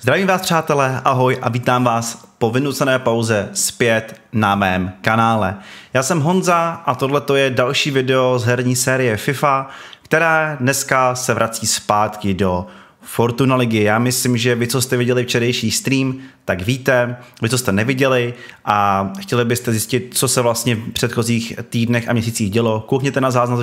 Zdravím vás přátelé, ahoj a vítám vás po vynucené pauze zpět na mém kanále. Já jsem Honza a tohle je další video z herní série FIFA, která dneska se vrací zpátky do Fortuna ligy. Já myslím, že vy, co jste viděli včerejší stream, tak víte, vy, co jste neviděli a chtěli byste zjistit, co se vlastně v předchozích týdnech a měsících dělo, koukněte na záznam z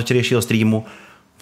včerejšího streamu,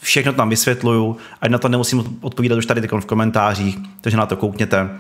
všechno tam vysvětluju, ať na to nemusím odpovídat už tady v komentářích, takže na to koukněte.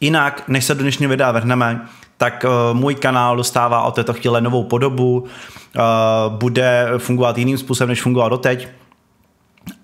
Jinak, než se do dnešního videa vrhneme, tak uh, můj kanál dostává od této chvíle novou podobu, uh, bude fungovat jiným způsobem, než fungoval doteď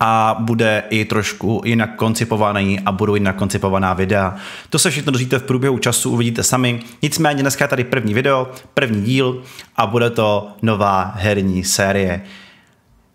a bude i trošku jinak koncipovaný a budou jinak koncipovaná videa. To se všechno dozvíte v průběhu času, uvidíte sami. Nicméně dneska je tady první video, první díl a bude to nová herní série.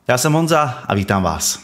Já jsem Honza a vítám vás.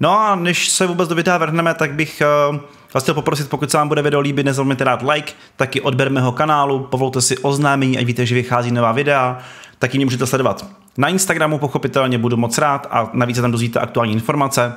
No a než se vůbec do videa vrhneme, tak bych uh, vás chtěl poprosit, pokud se vám bude video líbit, nezapomeňte dát like, taky odber mého kanálu, povolte si oznámení, ať víte, že vychází nová videa, taky mě můžete sledovat. Na Instagramu pochopitelně budu moc rád a navíc se tam dozvíte aktuální informace.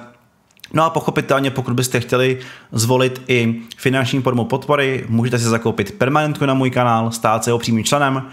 No a pochopitelně, pokud byste chtěli zvolit i finanční formu podpory, můžete si zakoupit permanentku na můj kanál, stát se jeho přímým členem.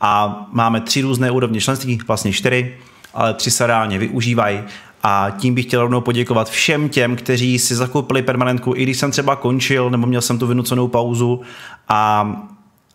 A máme tři různé úrovně členství, vlastně čtyři, ale tři se reálně využívají. A tím bych chtěl rovnou poděkovat všem těm, kteří si zakoupili permanentku, i když jsem třeba končil nebo měl jsem tu vynucenou pauzu. A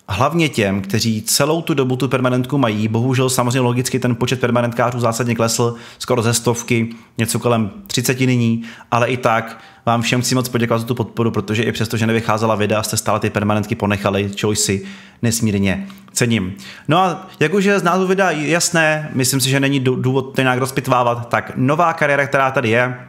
hlavně těm, kteří celou tu dobu tu permanentku mají. Bohužel samozřejmě logicky ten počet permanentkářů zásadně klesl skoro ze stovky, něco kolem 30 nyní, ale i tak vám všem chci moc poděkovat za tu podporu, protože i přesto, že nevycházela videa, jste stále ty permanentky ponechali, čehož si nesmírně cením. No a jak už je z názvu videa jasné, myslím si, že není důvod to nějak rozpitvávat, tak nová kariéra, která tady je,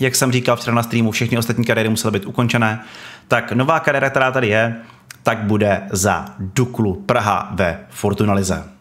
jak jsem říkal včera na streamu, všechny ostatní kariéry musely být ukončené, tak nová kariéra, která tady je, tak bude za Duklu Praha ve Fortunalize.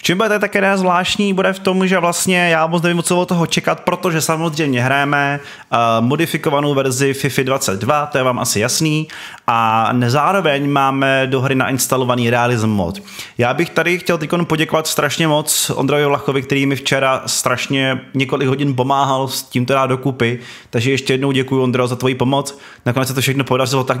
Čem bude také zvláštní, bude v tom, že vlastně já moc nevím, co od toho čekat, protože samozřejmě hrajeme uh, modifikovanou verzi FIFA 22, to je vám asi jasný, a nezároveň máme do hry nainstalovaný Realism mod. Já bych tady chtěl teď poděkovat strašně moc Ondrovi Vlachovi, který mi včera strašně několik hodin pomáhal s tím teda dokupy, takže ještě jednou děkuji Ondro za tvoji pomoc. Nakonec se to všechno podařilo tak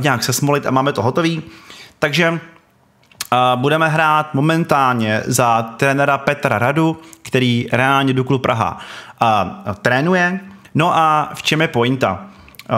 nějak sesmolit a máme to hotový. Takže budeme hrát momentálně za trenéra Petra Radu, který reálně Duklu Praha trénuje. No a v čem je pointa?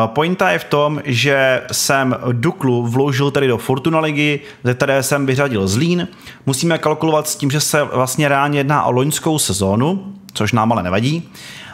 Pointa je v tom, že jsem Duklu vložil tady do Fortuna ligy, ze které jsem vyřadil Zlín. Musíme kalkulovat s tím, že se vlastně reálně jedná o loňskou sezónu, což nám ale nevadí.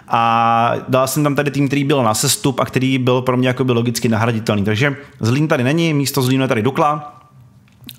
A dal jsem tam tady tým, který byl na sestup a který byl pro mě jakoby logicky nahraditelný. Takže Zlín tady není, místo Zlínu je tady Dukla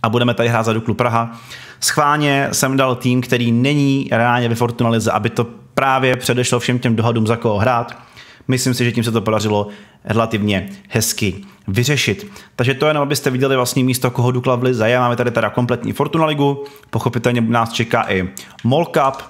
a budeme tady hrát za Duklu Praha. Schválně jsem dal tým, který není reálně ve Fortuna Lize, aby to právě předešlo všem těm dohadům, za koho hrát. Myslím si, že tím se to podařilo relativně hezky vyřešit. Takže to jenom, abyste viděli vlastně místo, koho Dukla v Lize je. Máme tady teda kompletní Fortuna Ligu, pochopitelně nás čeká i Mall Cup,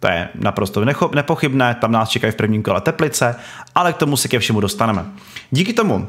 to je naprosto nepochybné, tam nás čekají v prvním kole Teplice, ale k tomu se ke všemu dostaneme. Díky tomu,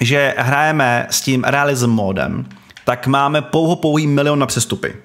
že hrajeme s tím realism modem, tak máme pouho pouhý milion na přestupy.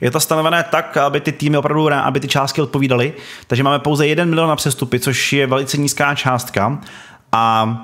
Je to stanovené tak, aby ty týmy opravdu, aby ty částky odpovídaly, takže máme pouze 1 milion na přestupy, což je velice nízká částka a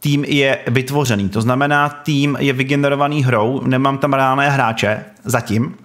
tým je vytvořený. To znamená, tým je vygenerovaný hrou, nemám tam reálné hráče zatím,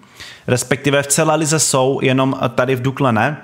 respektive v celé lize jsou, jenom tady v Dukle ne,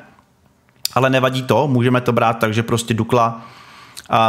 ale nevadí to, můžeme to brát tak, že prostě Dukla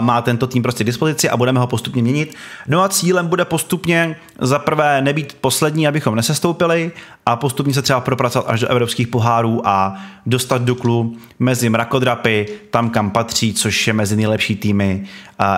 má tento tým prostě dispozici a budeme ho postupně měnit. No a cílem bude postupně za prvé nebýt poslední, abychom nesestoupili a postupně se třeba propracovat až do evropských pohárů a dostat Duklu mezi mrakodrapy, tam kam patří, což je mezi nejlepší týmy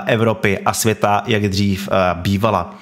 Evropy a světa, jak dřív bývala.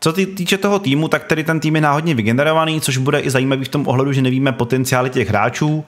Co ty týče toho týmu, tak tedy ten tým je náhodně vygenerovaný, což bude i zajímavý v tom ohledu, že nevíme potenciály těch hráčů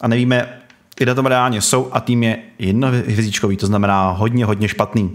a nevíme, kde tam reálně jsou a tým je jednohvězdičkový, to znamená hodně, hodně špatný.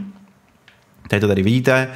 Tady to tady vidíte.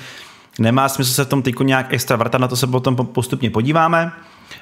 Nemá smysl se v tom teď nějak extra vrtat, na to se potom postupně podíváme.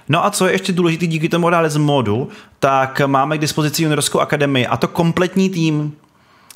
No a co je ještě důležité díky tomu realism modu, tak máme k dispozici juniorskou akademii a to kompletní tým.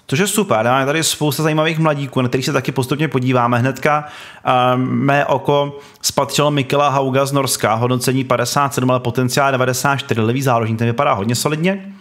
Což je super, máme tady spousta zajímavých mladíků, na kterých se taky postupně podíváme. Hnedka uh, mé oko spatřilo Mikela Hauga z Norska, hodnocení 57, ale potenciál 94, levý záložník, ten vypadá hodně solidně.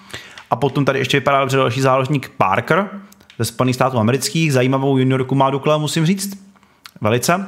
A potom tady ještě vypadá dobře další záložník Parker ze Spojených států amerických, zajímavou juniorku má Dukla, musím říct, velice. Uh,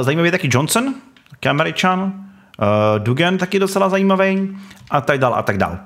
zajímavý je taky Johnson, taky Američan, uh, Dugan taky docela zajímavý a tak dál a tak dál.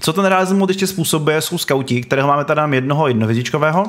Co ten realism mod ještě způsobuje, jsou skauti, kterého máme tady jednoho jednovězičkového.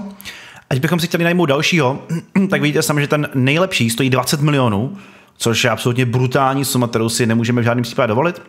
Ať bychom si chtěli najmout dalšího, tak vidíte sami, že ten nejlepší stojí 20 milionů, což je absolutně brutální suma, kterou si nemůžeme v žádném případě dovolit.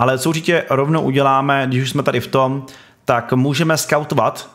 Ale co určitě rovnou uděláme, když už jsme tady v tom, tak můžeme scoutovat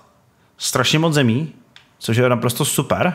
strašně moc zemí, což je naprosto super.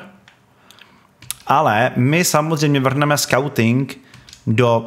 Ale my samozřejmě vrhneme scouting do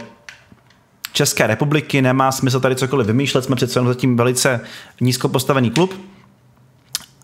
České republiky, nemá smysl tady cokoliv vymýšlet, jsme přece jenom zatím velice nízko postavený klub.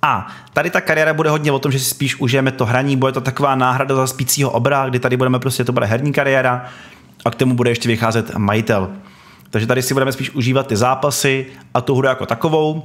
A tady ta kariéra bude hodně o tom, že si spíš užijeme to hraní, bude to taková náhrada za spícího obra, kdy tady budeme prostě, to bude herní kariéra a k tomu bude ještě vycházet majitel. Takže tady si budeme spíš užívat ty zápasy a tu hru jako takovou.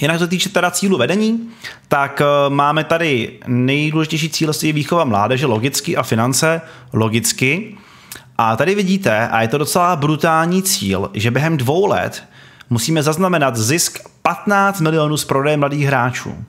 Jinak se týče teda cílu vedení, tak eh, máme tady nejdůležitější cíl je výchova mládeže, logicky a finance, logicky. A tady vidíte, a je to docela brutální cíl, že během dvou let musíme zaznamenat zisk 15 milionů z prodeje mladých hráčů.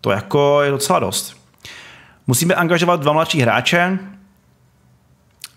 To jako je docela dost. Musíme angažovat dva mladší hráče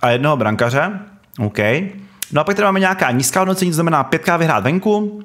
a jednoho brankaře. OK. No a pak tady máme nějaká nízká hodnocení, to znamená 5K vyhrát venku,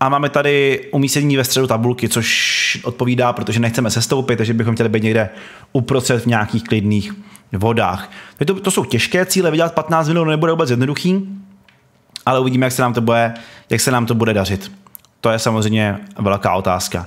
a máme tady umístění ve středu tabulky, což odpovídá, protože nechceme sestoupit, takže bychom chtěli být někde uprostřed v nějakých klidných vodách. To, to jsou těžké cíle, vydělat 15 minut nebude vůbec jednoduchý, ale uvidíme, jak se nám to bude, jak se nám to bude dařit. To je samozřejmě velká otázka.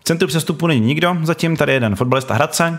V centru přestupu není nikdo, zatím tady jeden fotbalista Hradce,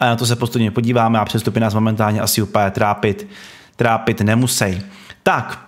a na to se postupně podíváme a přestupy nás momentálně asi úplně trápit, trápit nemusí. Tak,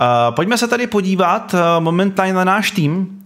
uh, pojďme se tady podívat uh, momentálně na náš tým,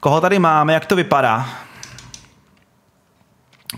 koho tady máme, jak to vypadá.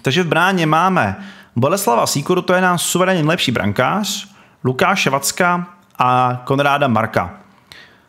Takže v bráně máme Boleslava Sýkoru, to je náš suverénně nejlepší brankář, Lukáše Vacka a Konráda Marka.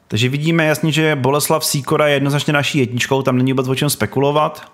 Takže vidíme jasně, že Boleslav Sýkora je jednoznačně naší jedničkou, tam není vůbec o čem spekulovat.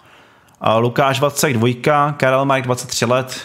A Lukáš Vacek dvojka, Karel Mark 23 let.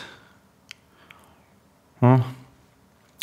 No,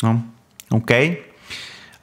no, OK.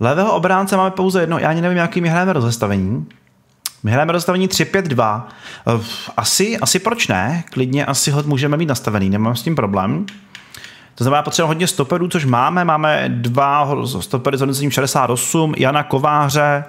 Levého obránce máme pouze jedno, já ani nevím, jaký my hrajeme rozestavení. My hrajeme rozstavení 3-5-2. Eh, asi, asi proč ne? Klidně asi ho můžeme mít nastavený, nemám s tím problém. To znamená, potřebujeme hodně stoperů, což máme. Máme dva stopery s hodnocením 68, Jana Kováře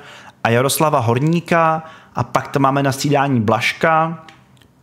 a Jaroslava Horníka. A pak tam máme na střídání Blaška,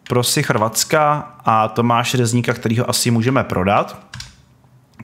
Prosy Chrvatska a Tomáš Rezníka, kterýho asi můžeme prodat.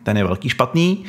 Ten je velký špatný.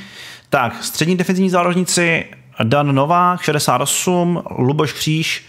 Tak, střední defenzivní záložníci Dan Novák, 68, Luboš Kříž,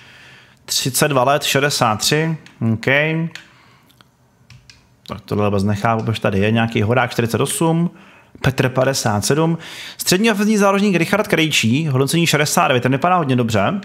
32 let, 63, OK. Tak tohle vůbec nechápu, protože tady je nějaký horák 48, Petr 57. Střední ofenzivní záložník Richard Krejčí, hodnocení 69, ten vypadá hodně dobře.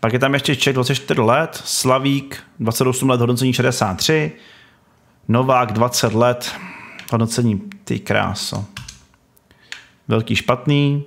Pak je tam ještě Čech 24 let, Slavík 28 let, hodnocení 63, Novák 20 let, hodnocení ty kráso. Velký špatný,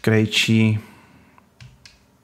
Krejčí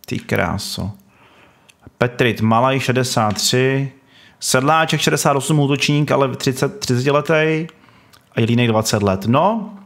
ty kráso. Petrit Malaj 63, Sedláček 68 útočník, ale 30, 30 letý a Jelínek 20 let. No,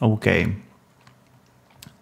OK.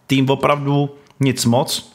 Tým opravdu nic moc.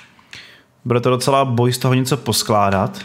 Bude to docela boj z toho něco poskládat.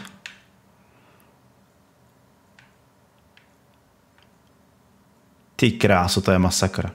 Ty kráso, to je masakr.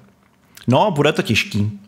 No, bude to těžký.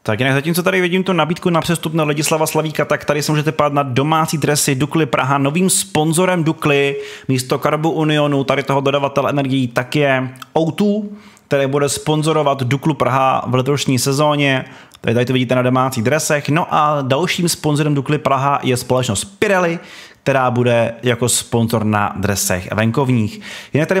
Tak jinak zatímco tady vidím tu nabídku na přestup na Ledislava Slavíka, tak tady se můžete pát na domácí dresy Dukly Praha. Novým sponzorem Dukly místo Karbu Unionu, tady toho dodavatel energií, tak je O2, který bude sponzorovat Duklu Praha v letošní sezóně. Tady, tady to vidíte na domácích dresech. No a dalším sponzorem Dukly Praha je společnost Pirelli, která bude jako sponzor na dresech venkovních. Jinak tady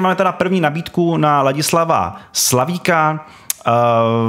máme teda první nabídku na Ladislava Slavíka,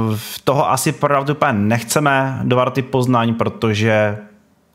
Uh, toho asi pravděpodobně nechceme do Varty Poznaň, protože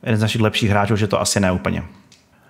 jeden z našich lepších hráčů, že to asi ne úplně.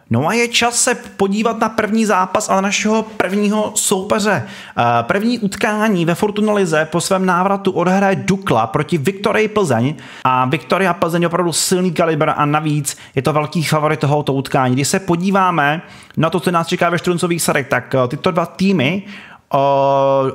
No a je čas se podívat na první zápas a na našeho prvního soupeře. Eh, první utkání ve Fortuna Lize po svém návratu odhraje Dukla proti Viktorii Plzeň a Viktoria Plzeň je opravdu silný kalibr a navíc je to velký favorit tohoto utkání. Když se podíváme na to, co nás čeká ve Štruncových sadech, tak eh, tyto dva týmy eh,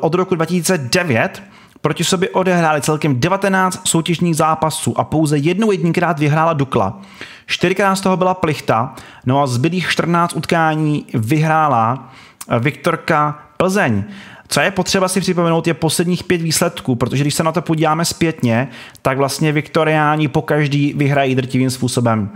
od roku 2009 Proti sobě odehráli celkem 19 soutěžních zápasů a pouze jednou jedinkrát vyhrála Dukla. Čtyřikrát z toho byla Plichta, no a zbylých 14 utkání vyhrála eh, Viktorka Plzeň. Co je potřeba si připomenout, je posledních pět výsledků, protože když se na to podíváme zpětně, tak vlastně Viktoriáni po každý vyhrají drtivým způsobem.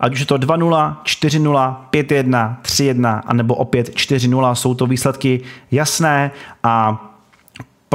Ať už je to 2-0, 4-0, 5-1, 3-1, anebo opět 4-0, jsou to výsledky jasné a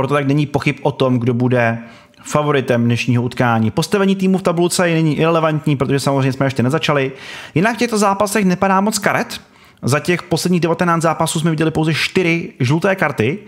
proto tak není pochyb o tom, kdo bude favoritem dnešního utkání. Postavení týmu v tabulce je není irrelevantní, protože samozřejmě jsme ještě nezačali. Jinak v těchto zápasech nepadá moc karet. Za těch posledních 19 zápasů jsme viděli pouze 4 žluté karty,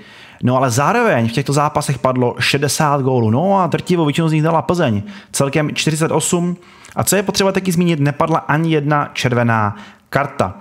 no ale zároveň v těchto zápasech padlo 60 gólů. No a drtivou většinu z nich dala Plzeň, celkem 48. A co je potřeba taky zmínit, nepadla ani jedna červená karta.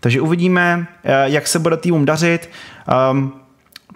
Takže uvidíme, eh, jak se bude týmům dařit. Um,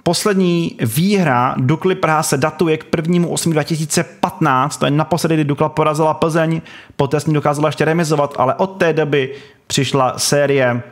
Poslední výhra Dukly Praha se datuje k 1. 8. 2015, to je naposledy, kdy Dukla porazila Plzeň, poté s ní dokázala ještě remizovat, ale od té doby přišla série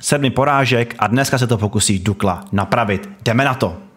sedmi porážek a dneska se to pokusí Dukla napravit. Jdeme na to!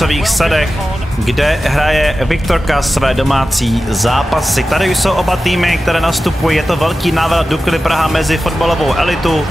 Koncových sadech, kde hraje Viktorka své domácí zápasy. Tady jsou oba týmy, které nastupují. Je to velký návrat Dukly Praha mezi fotbalovou elitu.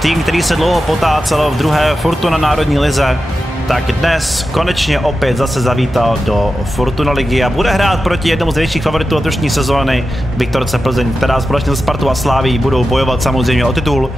Tým, který se dlouho potácel v druhé Fortuna Národní lize, tak dnes konečně opět zase zavítal do Fortuna ligy a bude hrát proti jednomu z největších favoritů letošní sezóny, Viktorce Plzeň, která společně s Spartu a Sláví budou bojovat samozřejmě o titul.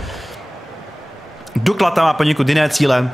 Dukla tam má poněkud jiné cíle,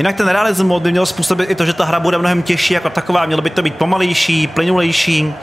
Jinak ten realism by měl způsobit i to, že ta hra bude mnohem těžší jako taková, mělo by to být pomalejší, plynulejší,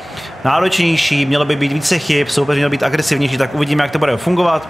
náročnější, mělo by být více chyb, soupeř měl být agresivnější, tak uvidíme, jak to bude fungovat.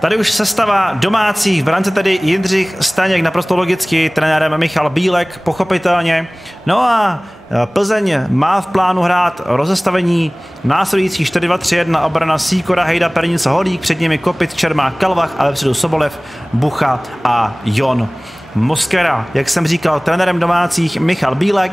Tady už sestava domácích, v rámci tedy Jindřich Staněk naprosto logicky, trenérem Michal Bílek, pochopitelně. No a e, Plzeň má v plánu hrát rozestavení následující 4-2-3-1 obrana Síkora, Hejda, Pernice, Holík, před nimi Kopit, Čermák, Kalvach a vepředu Sobolev, Bucha a Jon. Moskera, jak jsem říkal, trenérem domácích Michal Bílek.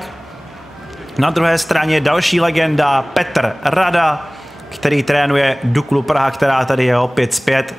Na druhé straně další legenda Petr Rada, který trénuje Duklu Praha, která tady je opět zpět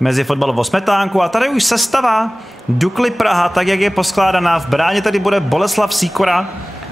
mezi fotbalovou smetánku. A tady už sestava Dukly Praha, tak jak je poskládaná. V bráně tady bude Boleslav Síkora,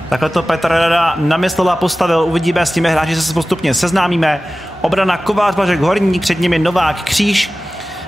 Takhle to Petr Rada namyslel a postavil. Uvidíme s těmi hráči, se postupně seznámíme. Obrana Kovář, Bažek, Horník, před nimi Novák, Kříž.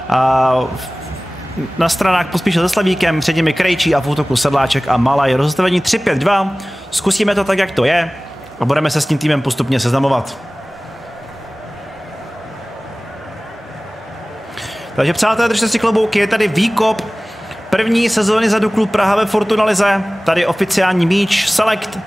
A na stranách pospíšil se Slavíkem, před nimi Krejčí a v útoku Sedláček a Malaj. Rozstavení 3-5-2. Zkusíme to tak, jak to je a budeme se s tím týmem postupně seznamovat. Takže přátelé, držte si klobouky, je tady výkop první sezóny za Duklu Praha ve Fortunalize. Tady oficiální míč, select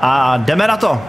a jdeme na to.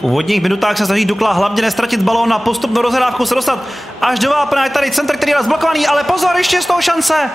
V úvodních minutách se snaží Dukla hlavně nestratit balón na postupnou rozhrávku se dostat až do vápna. Je tady centr, který je zblokovaný, ale pozor, ještě z toho šance.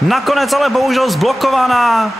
Nakonec ale bohužel zblokovaná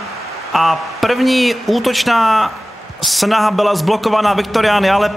a první útočná snaha byla zblokovaná Viktoriány, ale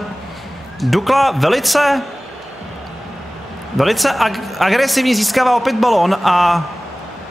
Dukla velice velice ag- agresivně získává opět balon a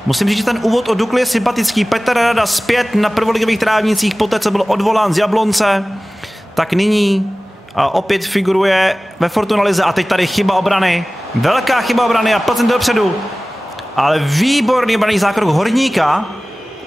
musím říct, že ten úvod od Dukly je sympatický. Petr Rada zpět na prvoligových trávnicích, poté co byl odvolán z Jablonce, tak nyní a opět figuruje ve Fortunalize a teď tady chyba obrany. Velká chyba obrany a Plzeň dopředu. Ale výborný obraný zákrok Horníka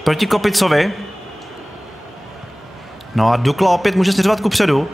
proti Kopicovi. No a Dukla opět může směřovat ku předu.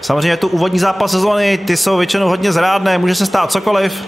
Samozřejmě tu úvodní zápas sezóny, ty jsou většinou hodně zrádné, může se stát cokoliv.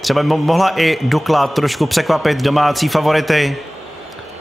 Třeba mohla i Dukla trošku překvapit domácí favority.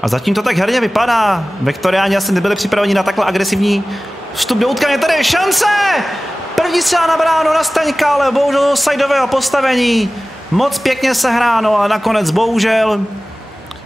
A zatím to tak herně vypadá. Vektoriáni asi nebyli připraveni na takhle agresivní vstup do utkání. Tady je šance! První střela na bránu na Staňka, ale bohužel sideového postavení. Moc pěkně se hráno, ale nakonec bohužel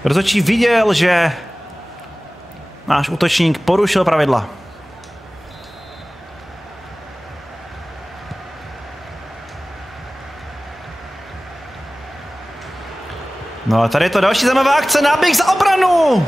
rozhodčí viděl, že náš útočník porušil pravidla. No a tady je to další zajímavá akce, náběh za obranu!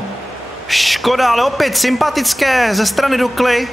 Škoda, ale opět sympatické ze strany Dukly.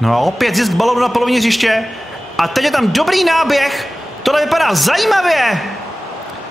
No a opět zisk balonu na polovině hřiště. A teď je tam dobrý náběh. Tohle vypadá zajímavě.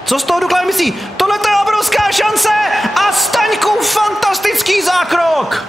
Co z toho Dukla myslí? Tohle to je obrovská šance a Staňku fantastický zákrok.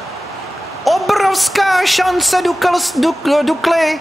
Obrovská šance Dukl, Duk, Dukly.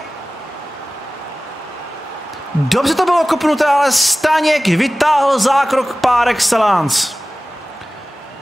Dobře to bylo kopnuté, ale Staněk vytáhl zákrok par excellence.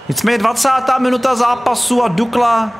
Nicméně 20. minuta zápasu a Dukla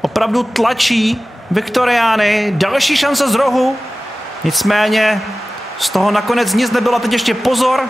opravdu tlačí Viktoriány. Další šance z rohu. Nicméně z toho nakonec nic nebylo. Teď ještě pozor.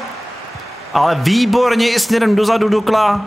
Ale výborně i směrem dozadu Dukla.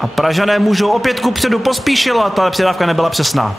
A Pražané můžou opět ku předu pospíšilo a ta předávka nebyla přesná.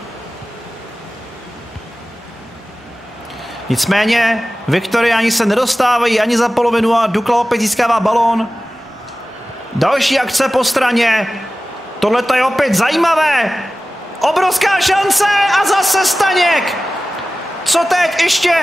Nicméně Viktoriáni se nedostávají ani za polovinu a Dukla opět získává balón. Další akce po straně. Tohle je opět zajímavé. Obrovská šance a zase Staněk. Co teď ještě?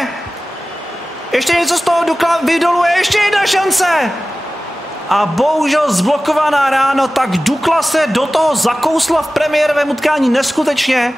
Ještě něco z toho Dukla vydoluje, ještě jedna šance. A bohužel zblokovaná ráno, tak Dukla se do toho zakousla v premiérovém utkání neskutečně.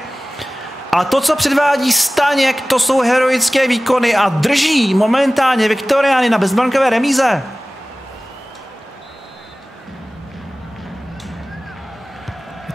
A to, co předvádí Staněk, to jsou heroické výkony a drží momentálně Viktoriány na bezbrankové remíze.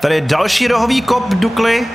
Tady další rohový kop Dukly.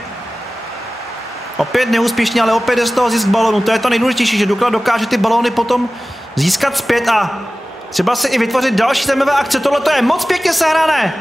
Opět neúspěšně, ale opět je z toho zisk balonu. To je to nejdůležitější, že Dukla dokáže ty balony potom získat zpět a třeba si i vytvořit další zajímavé akce. Tohle to je moc pěkně sehrané.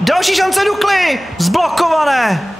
Další šance Dukly! Zblokované!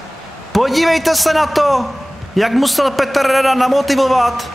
Podívejte se na to, jak musel Petr Rada namotivovat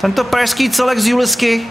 tento pražský celek z Julisky.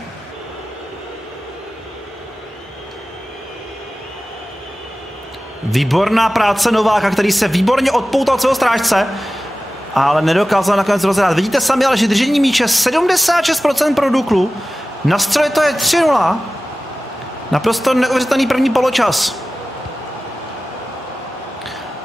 Výborná práce Nováka, který se výborně odpoutal celého strážce, ale nedokázal nakonec rozhrát. Vidíte sami, ale že držení míče 76% pro Duklu, na střele to je 3-0. Naprosto neuvěřitelný první poločas.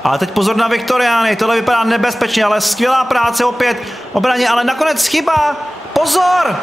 Ale teď pozor na Viktoriány, tohle vypadá nebezpečně, ale skvělá práce opět obraně, ale nakonec chyba. Pozor!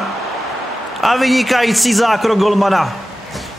A vynikající zákrok Golmana.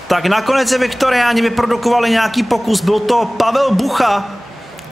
Tak nakonec je Viktoriáni vyprodukovali nějaký pokus. Byl to Pavel Bucha,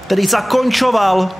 který zakončoval.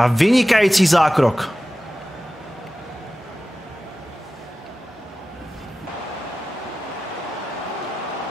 A vynikající zákrok.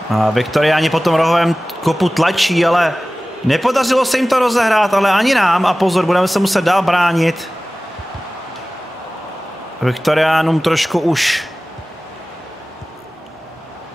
A Viktoriáni potom rohovém kopu tlačí, ale Nepodařilo se jim to rozehrát, ale ani nám. A pozor, budeme se muset dál bránit. Viktoriánům trošku už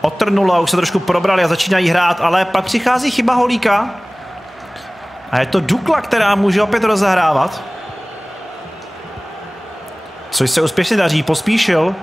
otrnulo, už se trošku probrali a začínají hrát, ale pak přichází chyba Holíka. A je to Dukla, která může opět rozehrávat. Což se úspěšně daří, pospíšil.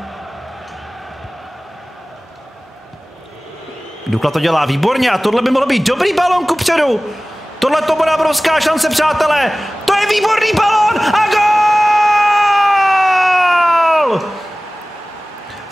Dukla to dělá výborně a tohle by mohlo být dobrý balon ku předu. Tohle to bude obrovská šance, přátelé. To je výborný balón a gol!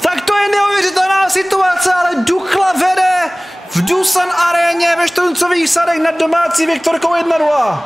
Tak to je neuvěřitelná situace, ale Dukla vede v Dusan aréně ve Štroncových sadech nad domácí Viktorkou 1-0.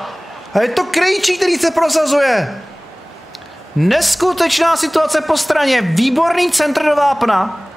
A je to Krejčí, který se prosazuje. Neskutečná situace po straně, výborný centr do vápna.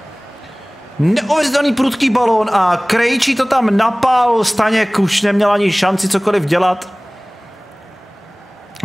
Neuvěřitelný prudký balón a Krejčí to tam napál, Staněk už neměl ani šanci cokoliv dělat.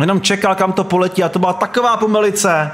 Jenom čekal, kam to poletí a to byla taková pomelice,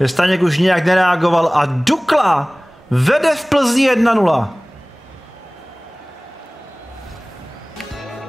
že Staněk už nějak nereagoval a Dukla vede v Plzni 1-0.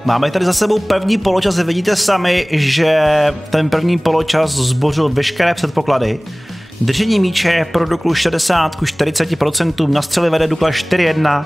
Máme tady za sebou první poločas, vidíte sami, že ten první poločas zbořil veškeré předpoklady. Držení míče pro Duklu 60 ku 40%, na střely vede Dukla 4-1.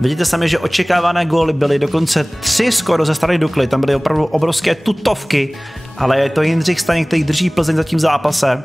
Vidíte sami, že očekávané góly byly dokonce tři skoro ze strany Dukly, tam byly opravdu obrovské tutovky, ale je to Jindřich Staněk, který drží Plzeň za tím zápase.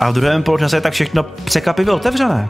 A v druhém poločase je tak všechno překvapivě otevřené.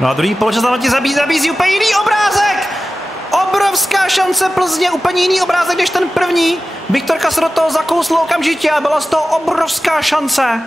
No a druhý poločas tam ti zabízí, zabízí úplně jiný obrázek! Obrovská šance Plzně, úplně jiný obrázek než ten první. Viktorka se do toho zakousl okamžitě a byla z toho obrovská šance.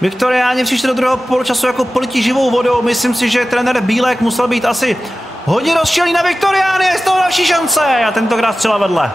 Viktoriáni přišli do druhého poločasu jako polití živou vodou. Myslím si, že trenér Bílek musel být asi hodně rozčilý na Viktoriány. Je z toho další šance a tentokrát střela vedle.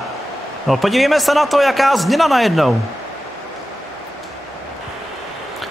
No podívejme se na to, jaká změna najednou.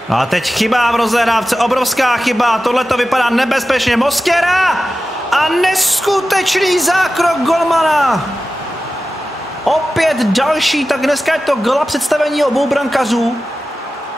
A teď chyba v rozehrávce, obrovská chyba, tohle to vypadá nebezpečně. Moskera a neskutečný zákrok golmana. Opět další, tak dneska je to gola představení obou brankařů.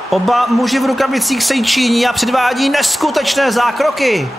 Oba muži v rukavicích se číní a předvádí neskutečné zákroky.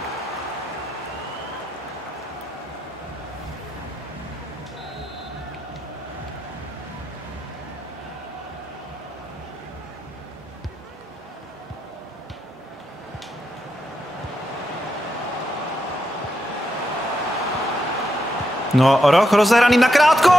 No, roh rozehraný na krátko,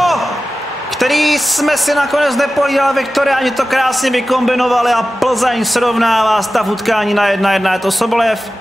který jsme si nakonec nepohlídali Viktoria, ani to krásně vykombinovali a Plzeň srovnává stav utkání na jedna jedna. Je to Sobolev,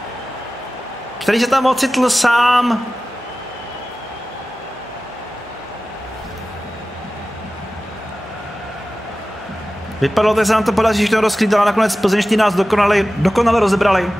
který se tam ocitl sám. Vypadalo, že se nám to podaří, rozklid, ale nakonec plzeňští nás dokonale, dokonale rozebrali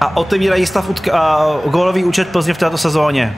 a otevírají stav utka, uh, gólový účet Plzně v této sezóně.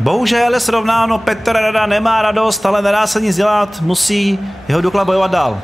Bohužel srovnáno, Petr Rada nemá radost, ale nedá se nic dělat, musí jeho Dukla bojovat dál.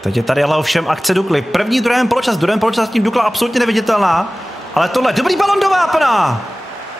Teď je tady ale ovšem akce Dukly. První, druhém poločas, druhém poločas tím Dukla absolutně neviditelná, ale tohle dobrý balon do vápna.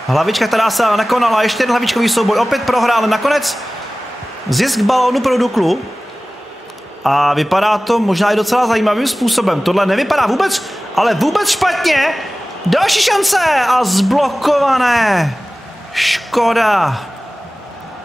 Hlavička, která se nakonala, ještě jeden hlavičkový souboj, opět prohrál, nakonec zisk balónu pro Duklu. A vypadá to možná i docela zajímavým způsobem. Tohle nevypadá vůbec, ale vůbec špatně. Další šance a zblokované. Škoda.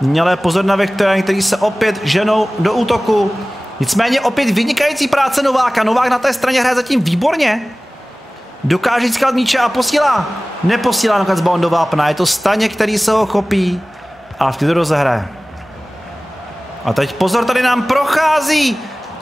Měle pozor na Viktora, který se opět ženou do útoku. Nicméně opět vynikající práce Nováka. Novák na té straně hraje zatím výborně. Dokáže získat míče a posílá. Neposílá nakonec balon do vápna. Je to Staně, který se ho chopí a v to rozehraje. A teď pozor, tady nám prochází.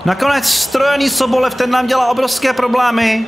Nakonec strojený Sobolev, ten nám dělá obrovské problémy.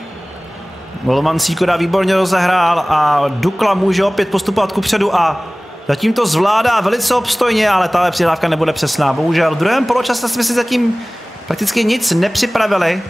Golman Sikoda výborně rozehrál a Dukla může opět postupovat kupředu a zatím to zvládá velice obstojně, ale tahle přihrávka nebude přesná. Bohužel v druhém poločase jsme si zatím prakticky nic nepřipravili.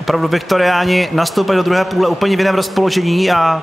Opravdu Viktoriáni nastoupili do druhé půle úplně v jiném rozpoložení a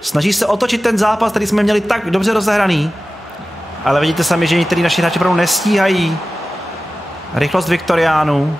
snaží se otočit ten zápas, který jsme měli tak dobře rozehraný. Ale vidíte sami, že někteří naši hráči opravdu nestíhají rychlost Viktoriánů.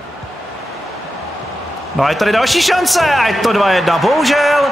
No a je tady další šance a je to 2-1. Bohužel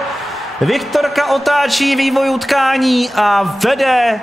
Viktorka otáčí vývoj utkání a vede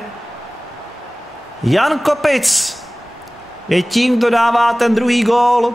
Jan Kopic. Je tím, kdo dává ten druhý gól.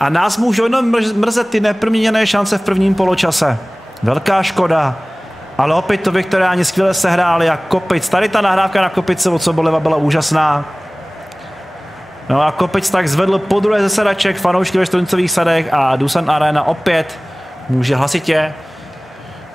A nás můžou jenom mrzet ty neproměněné šance v prvním poločase. Velká škoda. Ale opět to Viktoriáni skvěle sehráli a Kopic. Tady ta nahrávka na Kopice od Soboleva byla úžasná. No a Kopic tak zvedl po druhé ze sedaček fanoušky ve Štroncových sadech a Dusan Arena opět může hlasitě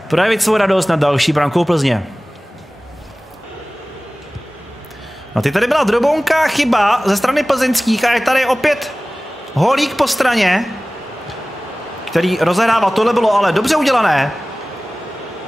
projevit svou radost na další brankou Plzně. No ty tady byla drobonká chyba ze strany plzeňských a je tady opět holík po straně, který rozehrává. Tohle bylo ale dobře udělané.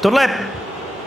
Tohle je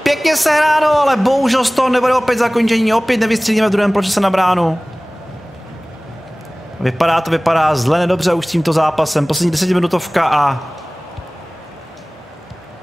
pěkně sehráno, ale bohužel z toho nebude opět zakončení. Opět nevystřílíme v druhém počase na bránu. Vypadá to, vypadá zle nedobře už s tímto zápasem. Poslední desetiminutovka a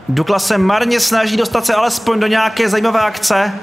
Dukla se marně snaží dostat se alespoň do nějaké zajímavé akce.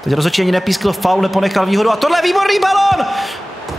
Teď rozhodčí ani nepískl faul, neponechal výhodu a tohle je výborný balon!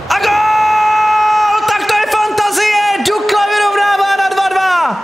A gol! Tak to je fantazie! Dukla vyrovnává na 2-2!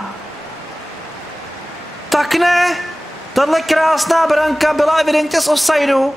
Tak ne! Tahle krásná branka byla evidentně z offsideu.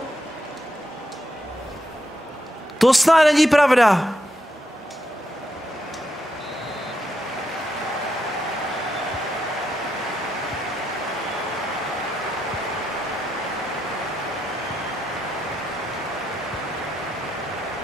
To snad není pravda.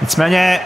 Nicméně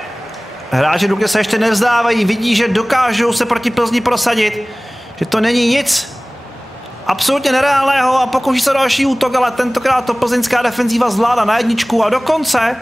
hráči Dukly se ještě nevzdávají, vidí, že dokážou se proti Plzni prosadit, že to není nic absolutně nereálného a pokouší se další útok, ale tentokrát to plzeňská defenzíva zvládá na jedničku a dokonce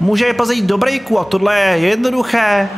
může je Plzeň do breaku a tohle je jednoduché,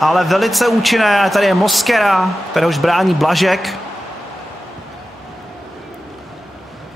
ale velice účinné. A tady je Moskera, už brání Blažek.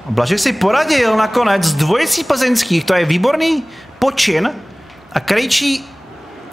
Blažek si poradil nakonec s dvojicí plzeňských, to je výborný počin, a Krejčí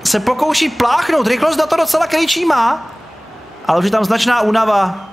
se pokouší pláchnout. Rychlost na to docela Krejčí má, ale už je tam značná únava.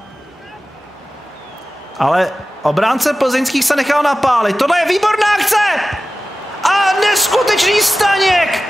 Ale obránce plzeňských se nechal napálit. Tohle je výborná akce! A neskutečný Staněk!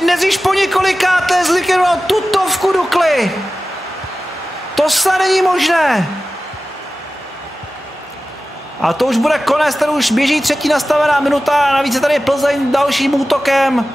Dnes již po několikáté zlikvidoval tutovku Dukly. To se není možné. A to už bude konec, tady už běží třetí nastavená minuta a navíc je tady Plzeň dalším útokem.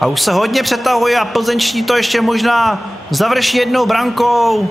A už se hodně přetahuje a plzeňští to ještě možná završí jednou brankou.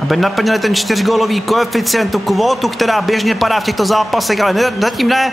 Aby naplnili ten čtyřgólový koeficient, tu kvótu, která běžně padá v těchto zápasech, ale ne, zatím ne.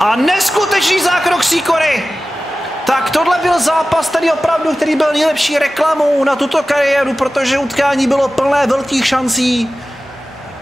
A neskutečný zákrok Sikory. Tak tohle byl zápas tady opravdu, který byl nejlepší reklamou na tuto kariéru, protože utkání bylo plné velkých šancí.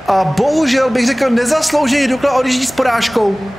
A bohužel bych řekl nezaslouženě Dukla odjíždí s porážkou.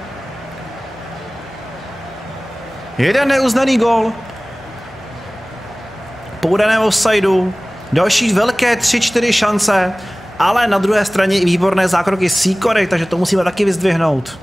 Jeden neuznaný gol. Po udaném offsideu. Další velké 3-4 šance. Ale na druhé straně i výborné zákroky Sikory, takže to musíme taky vyzdvihnout.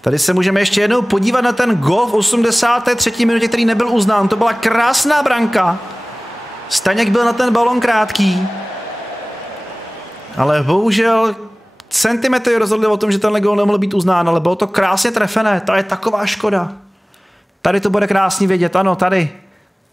Tady se můžeme ještě jednou podívat na ten gol v 83. minutě, který nebyl uznán. To byla krásná branka. Staněk byl na ten balon krátký. Ale bohužel centimetry rozhodli o tom, že tenhle gol nemohl být uznán, ale bylo to krásně trefené. To je taková škoda. Tady to bude krásně vědět, ano, tady.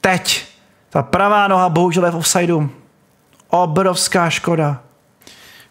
Teď. Ta pravá noha bohužel je v offsideu. Obrovská škoda.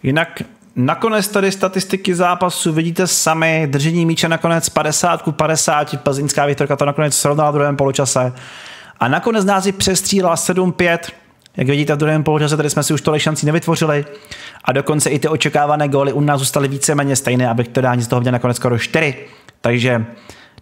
Jinak nakonec tady statistiky zápasu vidíte sami, držení míče nakonec 50 ku 50, plzeňská větrka to nakonec srovnala v druhém poločase. A nakonec nás ji přestříla 7-5, jak vidíte v druhém poločase, tady jsme si už tolik šancí nevytvořili a dokonce i ty očekávané góly u nás zůstaly víceméně stejné, abych to dání z toho viděl nakonec skoro 4. Takže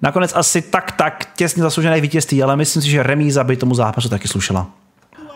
Nakonec asi tak tak těsně zasloužené vítězství, ale myslím si, že remíza by tomu zápasu taky slušela.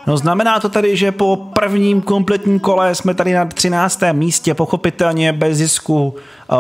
No znamená to tady, že po prvním kompletním kole jsme tady na 13. místě, pochopitelně bez zisku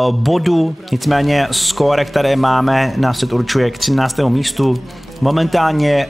uh, bodu, nicméně skóre, které máme, nás se určuje k 13. místu. Momentálně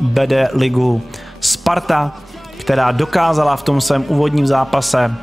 vede ligu Sparta, která dokázala v tom svém úvodním zápase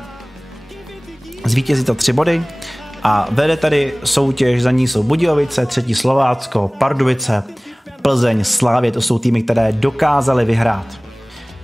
zvítězit o tři body a vede tady soutěž, za ní jsou Budějovice, třetí Slovácko, Pardubice, Plzeň, Slávě, to jsou týmy, které dokázaly vyhrát.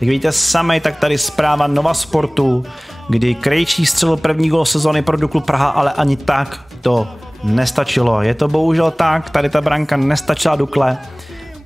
Jak vidíte sami, tak tady zpráva Nova Sportu, kdy Krejčí střelil první gol sezóny pro Duklu Praha, ale ani tak to nestačilo. Je to bohužel tak, tady ta branka nestačila Dukle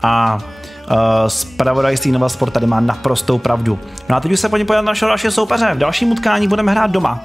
a uh, zpravodajství Nova Sport tady má naprostou pravdu. No a teď už se pojďme podívat na našeho dalšího soupeře. V dalším utkání budeme hrát doma.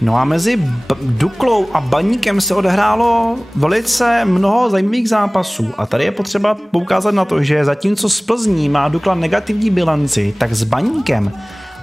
No a mezi Duklou a Baníkem se odehrálo velice mnoho zajímavých zápasů a tady je potřeba poukázat na to, že zatímco z Plzní má Dukla negativní bilanci, tak s Baníkem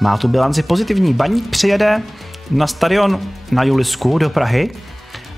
má tu bilanci pozitivní. Baník přijede na stadion na Julisku do Prahy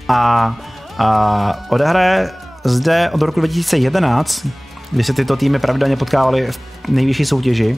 a, a odehraje zde od roku 2011, kdy se tyto týmy pravidelně potkávaly v nejvyšší soutěži,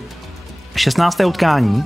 16. utkání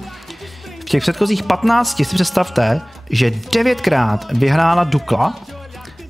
v těch předchozích 15 si představte, že devětkrát vyhrála Dukla,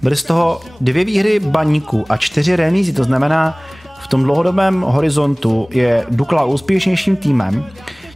byly z toho dvě výhry baníku a čtyři remízy, to znamená, v tom dlouhodobém horizontu je Dukla úspěšnějším týmem.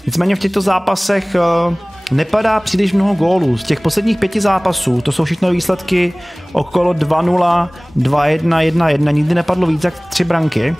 Nicméně v těchto zápasech eh, nepadá příliš mnoho gólů. Z těch posledních pěti zápasů, to jsou všechno výsledky okolo 2-0, 2-1, 1-1, nikdy nepadlo víc jak tři branky.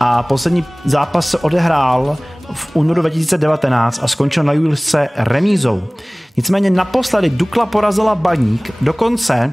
A poslední zápas se odehrál v únoru 2019 a skončil na Julce remízou. Nicméně naposledy Dukla porazila Baník dokonce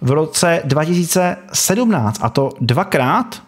v roce 2017 a to dvakrát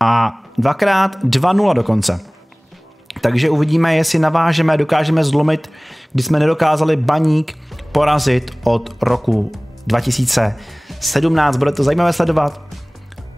a dvakrát 2-0 dokonce. Takže uvidíme, jestli navážeme, dokážeme zlomit, když jsme nedokázali Baník porazit od roku 2017. Bude to zajímavé sledovat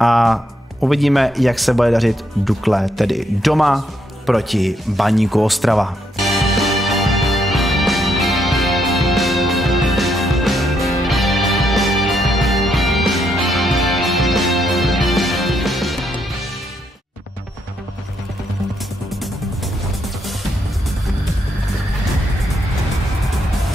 a uvidíme, jak se bude dařit Dukle, tedy doma proti Baníku Ostrava.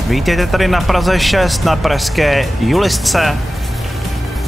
Vítejte tady na Praze 6 na pražské Julisce,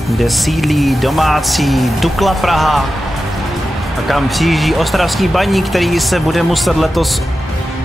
kde sídlí domácí Dukla Praha a kam přijíždí ostravský baník, který se bude muset letos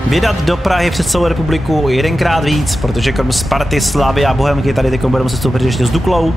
vydat do Prahy před celou republiku jedenkrát víc, protože krom Sparty, Slavy a Bohemky tady teď budeme muset soupeřit ještě s Duklou.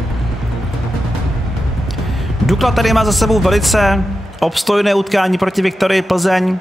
Dukla tady má za sebou velice obstojné utkání proti Viktorii Plzeň.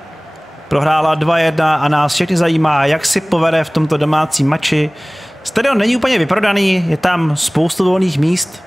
Prohrála 2-1 a nás všechny zajímá, jak si povede v tomto domácím mači. Stadion není úplně vyprodaný, je tam spoustu volných míst,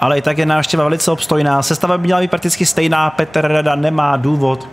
ale i tak je návštěva velice obstojná. Sestava by měla být prakticky stejná, Petr Reda nemá důvod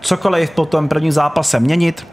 cokoliv po tom prvním zápase měnit.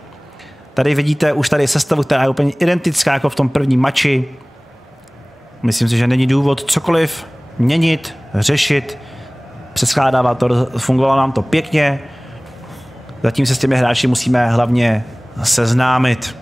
Tady vidíte už tady sestavu, která je úplně identická jako v tom prvním mači. Myslím si, že není důvod cokoliv měnit, řešit, přeskládávat to, fungovalo nám to pěkně. Zatím se s těmi hráči musíme hlavně seznámit.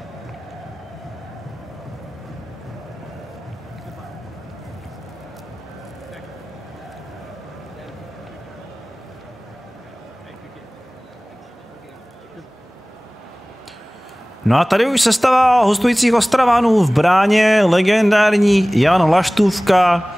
No a tady už sestava hostujících Ostravánů v bráně, legendární Jan Laštůvka,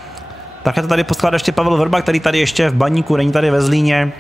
také to tady poskládá ještě Pavel Vrba, který tady ještě v baníku, není tady ve Zlíně.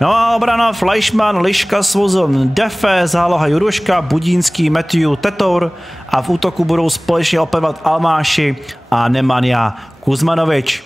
No a obrana Fleischmann, Liška, Svozon, Defe, záloha Juruška, Budínský, Matthew, Tetor a v útoku budou společně opěvat Almáši a Nemanja Kuzmanovič.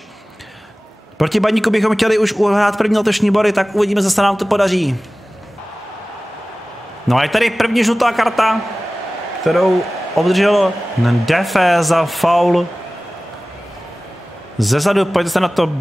Proti baníku bychom chtěli už uhrát první letošní bory, tak uvidíme, zase nám to podaří. No a je tady první žlutá karta, kterou obdržel Defe za faul. Zezadu, pojďte se na to,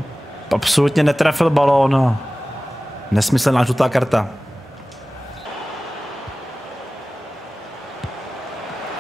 absolutně netrefil balón. Nesmyslná žlutá karta.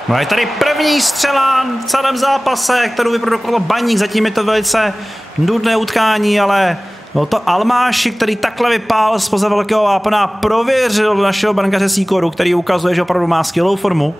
No a je tady první střela v celém zápase, kterou vyprodukoval Baník, zatím je to velice nudné utkání, ale No to Almáši, který takhle vypál spoza velkého vápna, prověřil našeho brankaře Sikoru, který ukazuje, že opravdu má skvělou formu.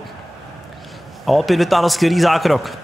A opět vytáhl skvělý zákrok.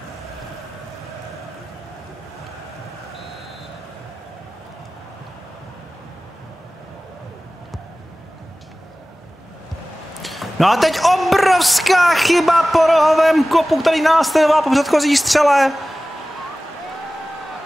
No a teď obrovská chyba po rohovém kopu, který následoval po předchozí střele.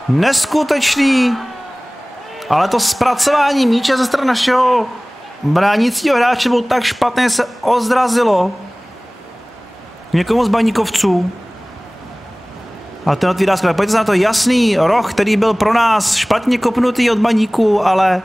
Neskutečný ale to zpracování míče ze strany našeho bránícího hráče bylo tak špatné, se ozdrazilo někomu z baníkovců. A ten otvírá skvěle. Pojďte se na to jasný roh, který byl pro nás špatně kopnutý od baníku, ale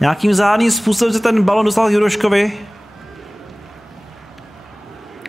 nějakým zádným způsobem se ten balon dostal k Juroškovi.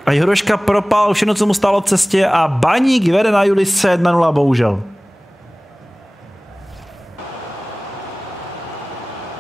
A Juroška propal všechno, co mu stalo v cestě a baník vede na Julisce 1-0, bohužel.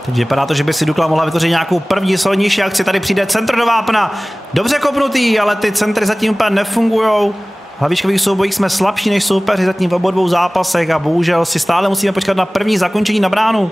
Teď vypadá to, že by si Dukla mohla vytvořit nějakou první solnější akci. Tady přijde centr do vápna. Dobře kopnutý, ale ty centry zatím úplně nefungují. V hlavičkových soubojích jsme slabší než soupeři zatím v obou dvou zápasech a bohužel si stále musíme počkat na první zakončení na bránu.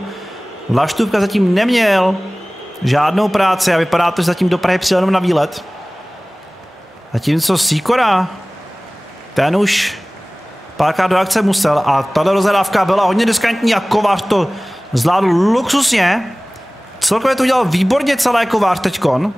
Laštůvka zatím neměl žádnou práci a vypadá to, že zatím do Prahy přijel jenom na výlet. Zatímco Sikora, ten už párkrát do akce musel a tato rozhrávka byla hodně diskantní a Kovář to Zvládl luxusně. Celkově to udělal výborně celé kovář teďkon.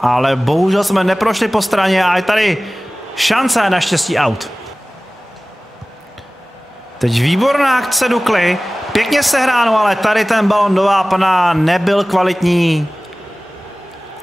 Ale bohužel jsme neprošli po straně a je tady šance naštěstí out. Teď výborná akce Dukly. Pěkně sehráno, ale tady ten balon do vápna nebyl kvalitní.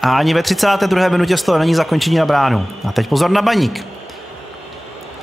A ani ve 32. minutě z toho není zakončení na bránu. A teď pozor na baník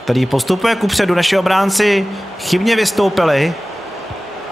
který postupuje kupředu. Naši obránci chybně vystoupili.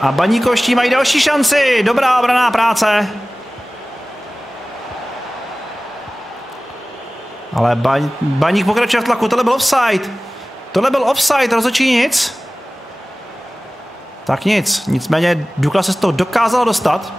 A baníkoští mají další šanci. Dobrá obraná práce. Ale baník pokračuje v tlaku. Tohle byl offside. Tohle byl offside, rozhodčí nic. Tak nic. Nicméně Dukla se z toho dokázala dostat.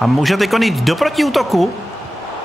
A může teď jít do protiútoku.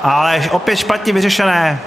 Ale opět špatně vyřešené.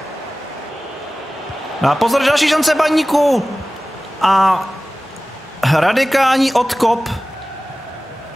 No a pozor, další šance baníku. A radikální odkop.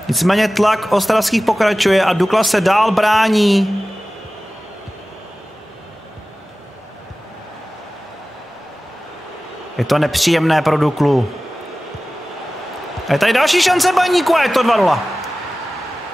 Nicméně tlak ostravských pokračuje a Dukla se dál brání. Je to nepříjemné pro Duklu. A je tady další šance baníku a je to 2-0.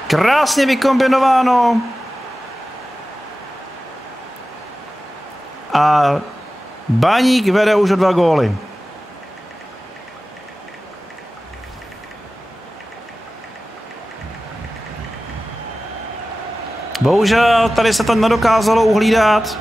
Krásně vykombinováno. A Baník vede už o dva góly. Bohužel tady se to nedokázalo uhlídat.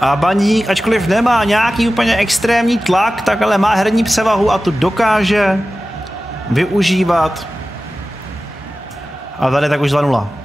A Baník, ačkoliv nemá nějaký úplně extrémní tlak, tak ale má herní převahu a tu dokáže využívat. A tady tak už 2-0.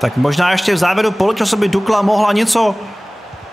Tak možná ještě v závěru poločasu by Dukla mohla něco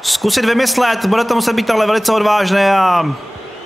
zkusit vymyslet. Bude to muset být ale velice odvážné a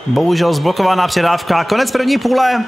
bohužel zblokovaná předávka. Konec první půle.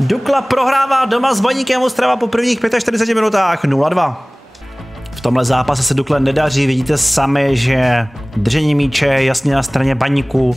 Dukla prohrává doma s Baníkem Ostrava po prvních 45 minutách 0-2. V tomhle zápase se Dukle nedaří, vidíte sami, že držení míče je jasně na straně Baníku,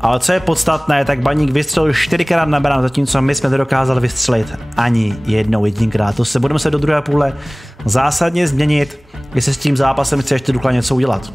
ale co je podstatné, tak Baník vystřelil čtyřikrát na bránu, zatímco my jsme nedokázali vystřelit ani jednou jedinkrát. To se budeme se do druhé půle zásadně změnit, jestli s tím zápasem chce ještě Dukla něco udělat.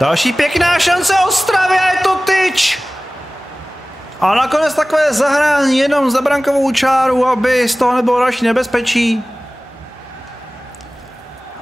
Další pěkná šance Ostravy a je to tyč! A nakonec takové zahrání jenom za brankovou čáru, aby z toho nebylo další nebezpečí.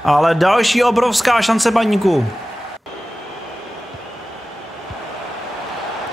Ale další obrovská šance baníku.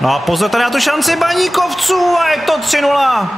No a pozor tady na tu šanci baníkovců a je to 3-0.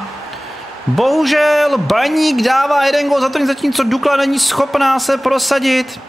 Bohužel baník dává jeden gol za to, zatímco Dukla není schopná se prosadit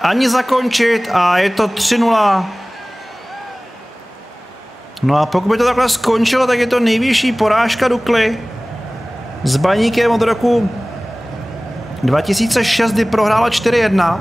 ani zakončit a je to 3-0. No a pokud by to takhle skončilo, tak je to nejvyšší porážka Dukly s Baníkem od roku 2006, kdy prohrála 4-1.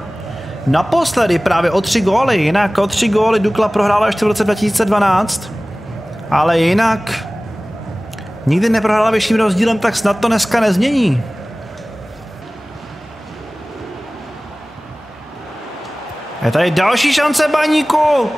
Naposledy právě o tři góly, jinak o tři góly Dukla prohrála ještě v roce 2012. Ale jinak nikdy neprohrála vyšším rozdílem, tak snad to dneska nezmění. Je tady další šance Baníku.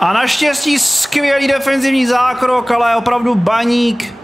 A naštěstí skvělý defenzivní zákrok, ale opravdu Baník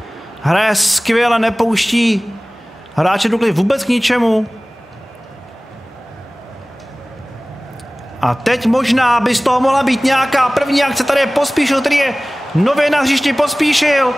hraje skvěle, nepouští hráče Dukly vůbec k ničemu. A teď možná by z toho mohla být nějaká první akce. Tady je Pospíšil, který je nově na hřišti Pospíšil.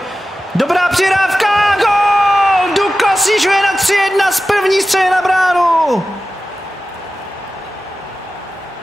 Dobrá přirávka, gol! Dukla snižuje na 3-1 z první střely na bránu.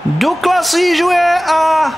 Dukla snižuje a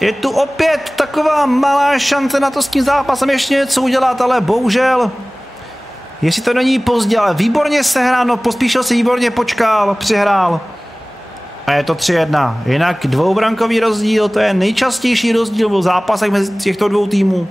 je tu opět taková malá šance na to s tím zápasem ještě něco udělat, ale bohužel Jestli to není pozdě, ale výborně sehráno, pospíšil si výborně počkal, přihrál. A je to 3-1. Jinak dvoubrankový rozdíl, to je nejčastější rozdíl v zápasech mezi těchto dvou týmů.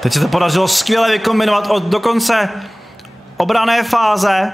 Teď se to podařilo skvěle vykombinovat od dokonce obrané fáze.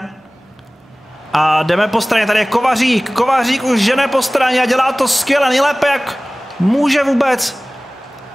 A jdeme po straně, tady je Kovařík. Kovařík už žene po straně a dělá to skvěle, nejlépe jak může vůbec.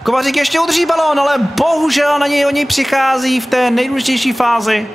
Kovařík ještě udrží balón, ale bohužel na něj o něj přichází v té nejdůležitější fázi.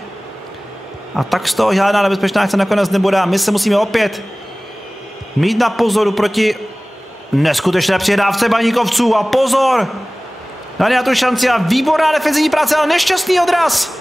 A tak z toho žádná nebezpečná akce nakonec nebude. My se musíme opět mít na pozoru proti neskutečné přihrávce baníkovců. A pozor! Na tu šanci a výborná defenzivní práce, ale nešťastný odraz.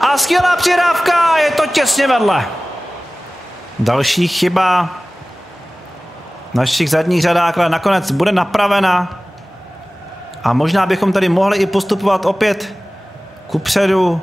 A skvělá přihrávka, je to těsně vedle. Další chyba našich zadních řadách, ale nakonec bude napravena. A možná bychom tady mohli i postupovat opět kupředu.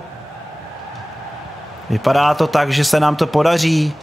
Vypadá to tak, že se nám to podaří,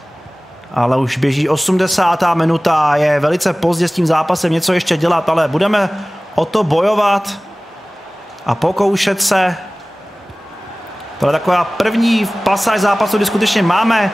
ale už běží 80. minuta, je velice pozdě s tím zápasem něco ještě dělat, ale budeme o to bojovat a pokoušet se. To je taková první pasáž zápasu, kdy skutečně máme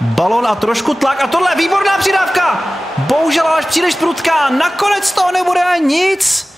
balon a trošku tlak a tohle výborná přidávka. Bohužel až příliš prudká, nakonec toho nebude nic.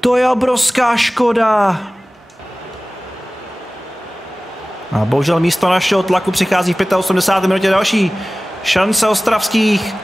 To je obrovská škoda. A bohužel místo našeho tlaku přichází v 85. minutě další šance ostravských.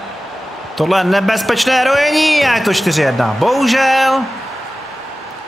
Tohle nebezpečné rojení a je to 4-1. Bohužel.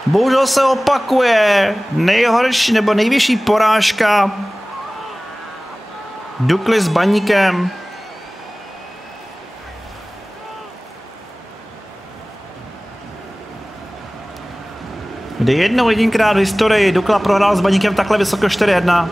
Bohužel se opakuje nejhorší nebo nejvyšší porážka Dukli s baníkem. Kdy jednou jedinkrát v historii Dukla prohrál s baníkem takhle vysoko 4-1.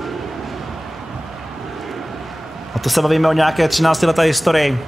A to se bavíme o nějaké 13 leté historii.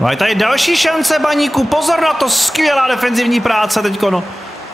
No a je tady další šance baníku, pozor na to, skvělá defenzivní práce teďko, no.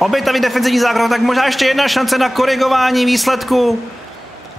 Obětavý defenzivní zákrok, tak možná ještě jedna šance na korigování výsledku.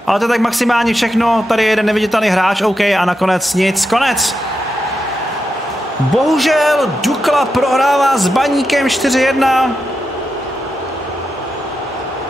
Ale to je tak maximálně všechno, tady je jeden neviditelný hráč, OK, a nakonec nic, konec. Bohužel Dukla prohrává s Baníkem 4-1.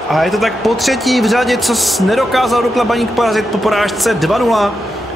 A je to tak po třetí v řadě, co nedokázal Dukla Baník porazit po porážce 2-0.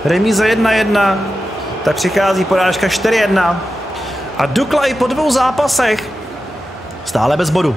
Remíza 1-1. Tak přichází porážka 4-1. A Dukla i po dvou zápasech stále bez bodu.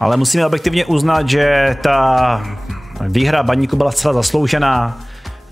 Ale musíme objektivně uznat, že ta výhra Baníku byla zcela zasloužená.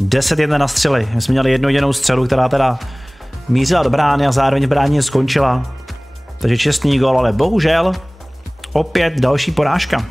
10-1 na střely. My jsme měli jednu jedinou střelu, která teda mířila do brány a zároveň v bráně skončila. Takže čestný gol, ale bohužel opět další porážka.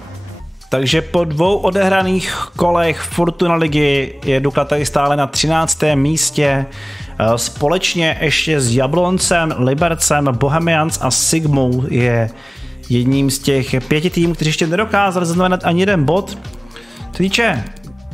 Takže po dvou odehraných kolech Fortuna ligy je Dukla tady stále na 13. místě. Eh, společně ještě s Jabloncem, Libercem, Bohemians a Sigmou je jedním z těch pěti týmů, kteří ještě nedokázali zaznamenat ani jeden bod. Týče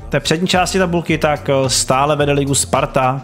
té přední části tabulky, tak eh, stále vede ligu Sparta,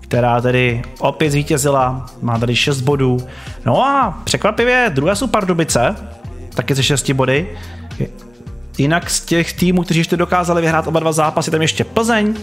která tedy opět zvítězila, má tady 6 bodů. No a překvapivě druhé jsou Pardubice, taky ze 6 body. Jinak z těch týmů, kteří ještě dokázali vyhrát oba dva zápasy, tam ještě Plzeň,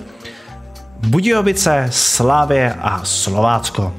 Budějovice, Slávě a Slovácko.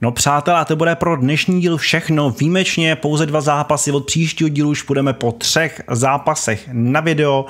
No přátelé, to bude pro dnešní díl všechno. Výjimečně pouze dva zápasy, od příštího dílu už budeme po třech zápasech na video.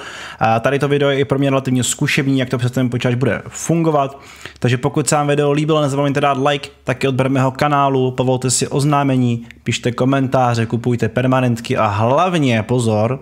Tady to video je i pro mě relativně zkušební, jak to přes ten počítač bude fungovat. Takže pokud se vám video líbilo, nezapomeňte dát like, taky odber mého kanálu, povolte si oznámení, pište komentáře, kupujte permanentky a hlavně pozor,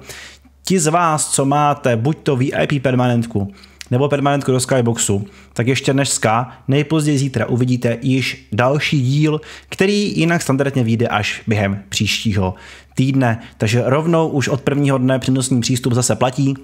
ti z vás, co máte buď to VIP permanentku, nebo permanentku do Skyboxu, tak ještě dneska, nejpozději zítra uvidíte již další díl, který jinak standardně vyjde až během příštího týdne. Takže rovnou už od prvního dne přednostní přístup zase platí,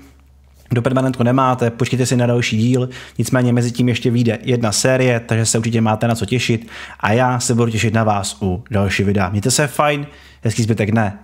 kdo permanentku nemáte, počkejte si na další díl, nicméně mezi tím ještě vyjde jedna série, takže se určitě máte na co těšit a já se budu těšit na vás u další videa. Mějte se fajn, hezký zbytek dne,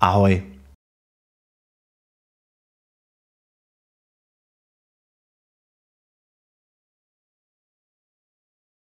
ahoj.